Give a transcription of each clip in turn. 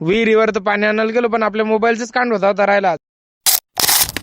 विहिरीवर तर पाणी आणायला गेलो पण आपल्या मोबाईलचाच कांड होता होता राहिला.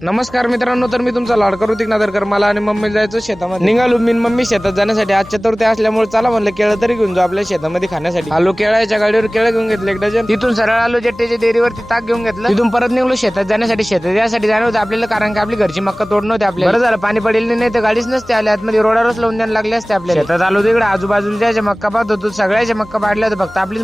नमस्कार मित्रांनो तर मी तुमचा लाडकर ऋतिक नादरकर. मला आणि मम्मी जायचं शेतामध्ये. निघालो मी मम्मी शेतात जाण्यासाठी. आज चतुर्थी असल्यामुळे चला म्हणलं केळं तरी घेऊन जाऊ आपल्या शेतामध्ये खाण्यासाठी. आलो केळाच्या गाडीवर केळं घेऊन घेतले एक डझन. तिथून सरळ आलो जट्टेच्या डेअरीवरती ताक घेऊन घेतलं. तिथून परत निघलो शेतात जाण्यासाठी. शेतात यासाठी जाणं होतं आपल्याला कारण की आपली घरची मक्का तोड नव्हती आपल्याला. बरं झालं पाणी पडेल नाही तर गाडीच नसते. आल्या आतमध्ये रोडावरच लावून द्यायला लागले असते आपल्या शेतात आलो तिकडे आजूबाजूला ज्या मक्का पाहत होतो सगळ्याच्या मक्का पाडल्या होत्या. फक्त आपलीच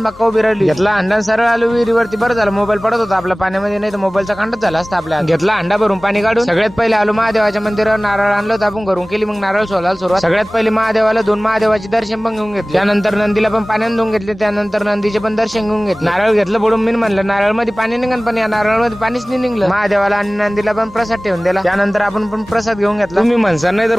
मक्का उभी राहिली. घेतला अंडा सरळ आलो विहिरीवरती. बरं झालं मोबाईल पडत होता आपल्या पाण्यामध्ये नाही तर मोबाईलचा कांडच झाला असता आपल्या घेतला अंडा भरून पाणी काढून सगळ्यात पहिले आलो महादेवाच्या मंदिरावर नारळ आणलं आपण घरून केली मग नारळ सोलायला सुरुवात. सगळ्यात पहिले महादेवाला दोन महादेवाचे दर्शन पण घेऊन घेतले. त्यानंतर नंदीला पण पाण्यात धुवून घेतले त्यानंतर नंदीचे पण दर्शन घेऊन घेतले. नारळ घेतलं बुडून मी म्हणलं नारळमध्ये पाणी निघन पण या नारळमध्ये पाणीच नाही निघलं. महादेवाला आणि नंदीला पण प्रसाद ठेवून दिला. त्यानंतर आपण पण प्रसाद घेऊन घेतला. तुम्ही म्हणसाल नाही तर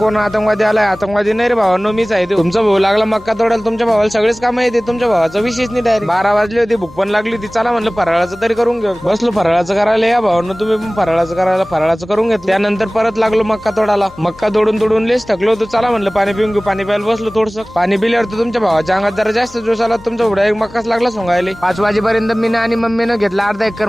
कोण आतंकवादी आलाय? आतंकवादी नाही रे भावांनो मीच आहे. तुमचा भाऊ लागला मक्का तोडायला तुमच्या भावाला सगळेच काम येते. तुमच्या भावाचा विशेष नाही डायरेक्ट बारा वाजले होते भूक पण लागली होती. चला म्हणलं फराळाचं तरी करून घेऊ. बसलो फराळाचं करायला या भावांनो तुम्ही पण फराळाचं करायला फळाचं करून घेतलं. त्यानंतर परत लागलो मक्का तोडाला मक्का तोडून तोडून लेस थकलो होतो. चला म्हणलं पाणी पिऊन घेऊ. पाणी प्यायला बसलो थोडस. पाणी पिल्यावर तर तुमच्या भावाच्या अंगात जरा जास्त जोश आला तुमचा उडा एक मक्काच लागला सोंगायला. पाच वाजेपर्यंत मी आणि मम्मीनं घेतला अर्धा एकर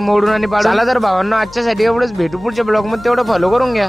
मोडून आणि पाडला तर भावांना आजच्यासाठी एवढंच. भेटू पुढच्या ब्लॉगमध्ये तेवढं फॉलो करून घ्या.